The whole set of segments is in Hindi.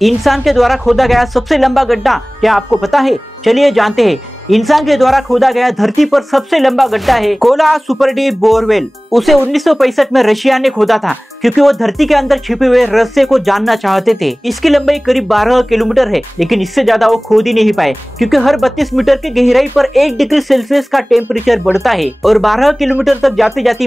इंसान के द्वारा खोदा गया सबसे लंबा गड्ढा, क्या आपको पता है? चलिए जानते हैं। इंसान के द्वारा खोदा गया धरती पर सबसे लंबा गड्ढा है कोला सुपर डीप बोरवेल। उसे उन्नीस सौ पैंसठ में रशिया ने खोदा था, क्योंकि वो धरती के अंदर छिपे हुए रहस्य को जानना चाहते थे। इसकी लंबाई करीब 12 किलोमीटर है, लेकिन इससे ज़्यादा वो खोद ही नहीं पाए, क्योंकि हर 32 मीटर की गहराई पर एक डिग्री सेल्सियस का टेम्परेचर बढ़ता है, और 12 किलोमीटर तक जाते जाती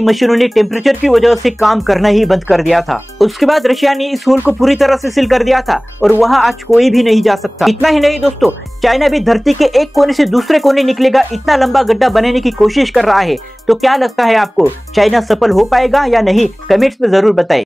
मशीनों ने टेम्परेचर की वजह से काम करना ही बंद कर दिया था। उसके बाद रशिया ने इस होल को पूरी तरह से सील कर दिया था, और वहाँ आज कोई भी नहीं जा सकता। इतना ही नहीं दोस्तों, चाइना भी धरती के एक कोने ऐसी से दूसरे कोने निकलेगा, इतना लंबा गड्ढा बनाने की कोशिश कर रहा है। तो क्या लगता है आपको, चाइना सफल हो पाएगा या नहीं? कमेंट्स में ज़रूर बताएँ।